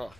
Oh,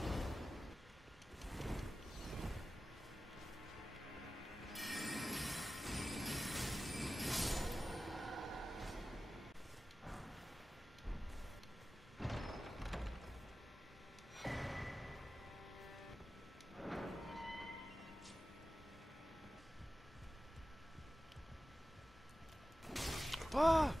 Ah!